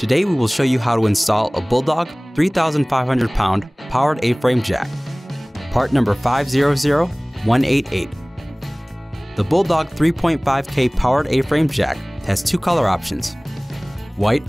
Today we will show you how to install a Bulldog 3,500 pound powered A-frame jack. Part number 500188. The Bulldog 3.5K powered A-frame jack has two color options. White,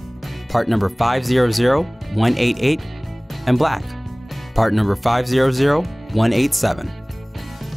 part number 500188, and black, part number 500187.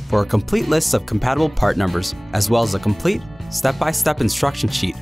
For a complete list of compatible part numbers, as well as a complete step-by-step -step instruction sheet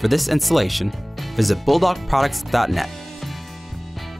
for this installation, visit bulldogproducts.net.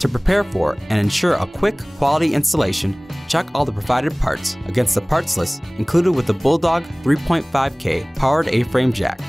To prepare for and ensure a quick, quality installation, check all the provided parts against the parts list included with the Bulldog 3.5K powered A-frame jack.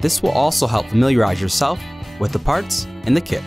This will also help familiarize yourself with the parts and the kit.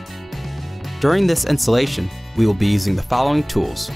During this installation, we will be using the following tools.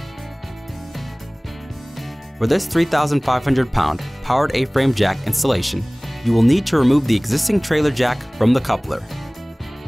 For this 3,500 pound powered A-frame jack installation, you will need to remove the existing trailer jack from the coupler.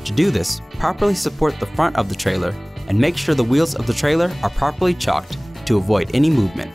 To do this, properly support the front of the trailer and make sure the wheels of the trailer are properly chocked to avoid any movement.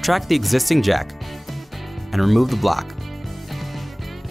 Track the existing jack and remove the block.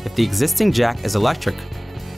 If the existing jack is electric,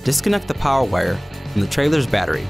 disconnect the power wire from the trailer's battery.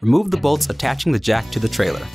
Remove the bolts attaching the jack to the trailer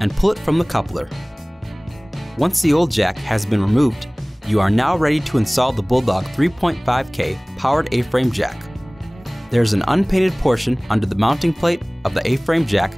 and pull it from the coupler. Once the old jack has been removed, you are now ready to install the Bulldog 3.5K powered A-frame jack. There is an unpainted portion under the mounting plate of the A-frame jack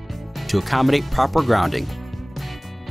to accommodate proper grounding.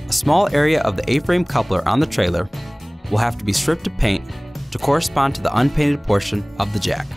A small area of the A-frame coupler on the trailer will have to be stripped of paint to correspond to the unpainted portion of the jack.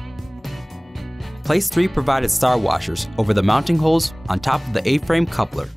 Place three provided star washers over the mounting holes on top of the A-frame coupler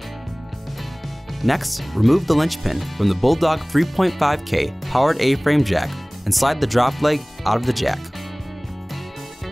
Next, remove the linchpin from the Bulldog 3.5K powered A-frame jack and slide the drop leg out of the jack.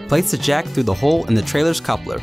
Place the jack through the hole in the trailer's coupler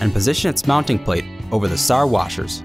and position its mounting plate over the star washers.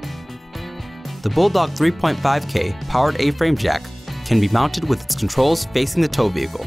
The Bulldog 3.5K powered A-frame jack can be mounted with its controls facing the tow vehicle,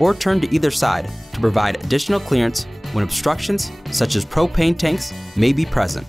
or turned to either side to provide additional clearance when obstructions such as propane tanks may be present.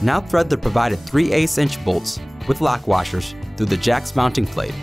Now thread the provided 3 8 inch bolts with lock washers through the jack's mounting plate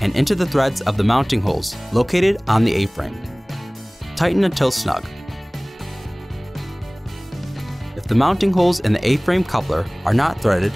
and into the threads of the mounting holes located on the A-frame. Tighten until snug. If the mounting holes in the A-frame coupler are not threaded,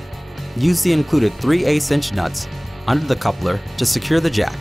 use the included 3 8 inch nuts under the coupler to secure the jack.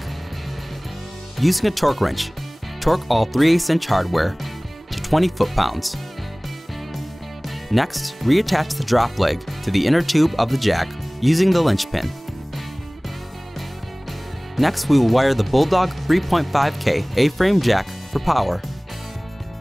Using a torque wrench, torque all 3 8 inch hardware to 20 foot-pounds Next, reattach the drop leg to the inner tube of the jack using the linchpin. Next, we will wire the Bulldog 3.5K A-frame jack for power.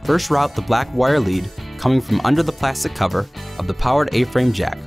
First route the black wire lead coming from under the plastic cover of the powered A-frame jack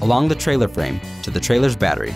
along the trailer frame to the trailer's battery.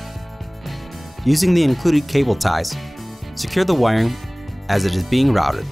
Using the included cable ties, secure the wiring as it is being routed.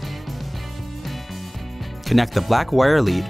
Connect the black wire lead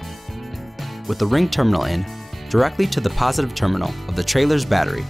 with the ring terminal in directly to the positive terminal of the trailer's battery.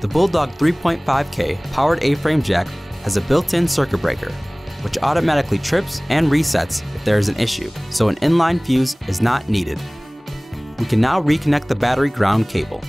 The Bulldog 3.5K powered A-frame jack has a built-in circuit breaker, which automatically trips and resets if there is an issue, so an inline fuse is not needed. We can now reconnect the battery ground cable.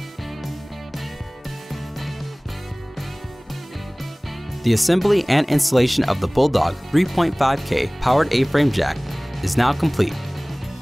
The assembly and installation of the Bulldog 3.5K powered A-frame jack is now complete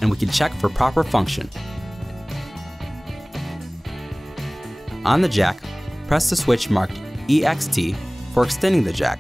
and we can check for proper function. On the jack, press the switch marked EXT for extending the jack,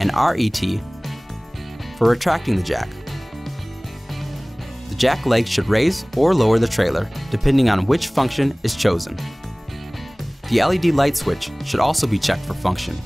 and RET for retracting the jack. The jack leg should raise or lower the trailer depending on which function is chosen. The LED light switch should also be checked for function.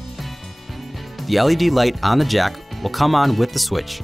The LED light on the jack will come on with the switch.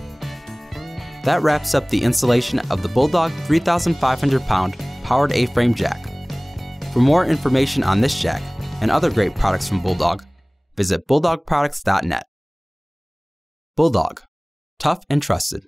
That wraps up the installation of the Bulldog 3,500 pound powered A-frame jack. For more information on this jack and other great products from Bulldog, visit bulldogproducts.net. Bulldog, tough and trusted.